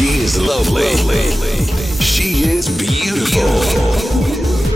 She is lovely. She is beautiful.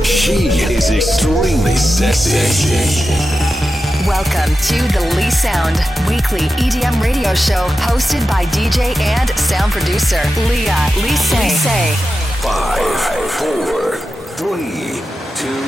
She is extremely sexy. Welcome to the Lee Sound Weekly EDM radio show hosted by DJ and sound producer Leah Lise. Lise. Five, four, three, two,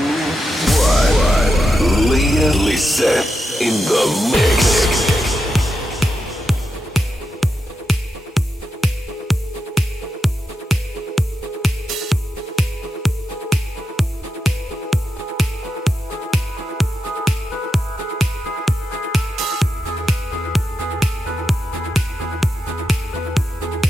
one. Leah Lise in the mix.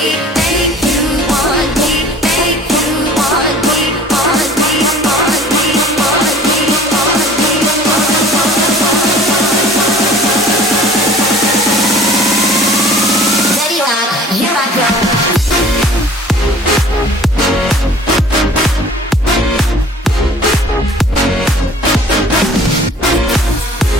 Bye.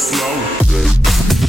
To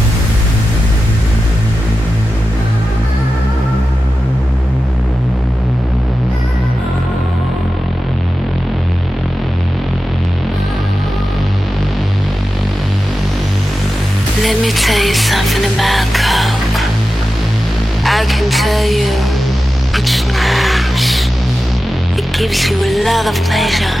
gives you a lot of pleasure.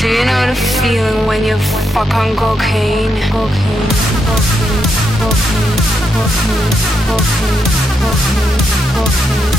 Do you know the feeling when you fuck on cocaine? Cocaine, cocaine, cocaine, cocaine, cocaine, cocaine, cocaine,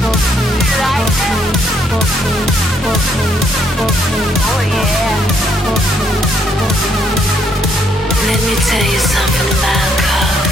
cocaine, cocaine, cocaine, cocaine, cocaine, cocaine, oh cocaine, cocaine. Let me tell you something about coke.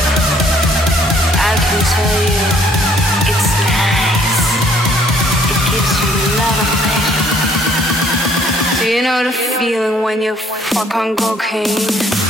I can tell you it's Do you know the feeling when you fuck on cocaine?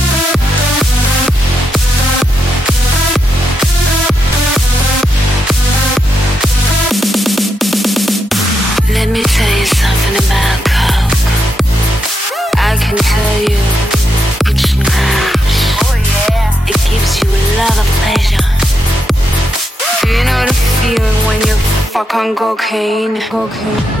cocaine, cocaine.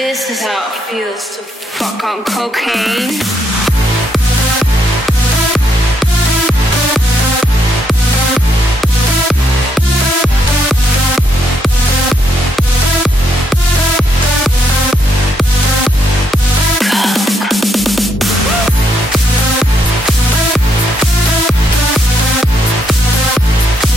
This is how it feels to fuck on cocaine.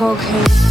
Okay.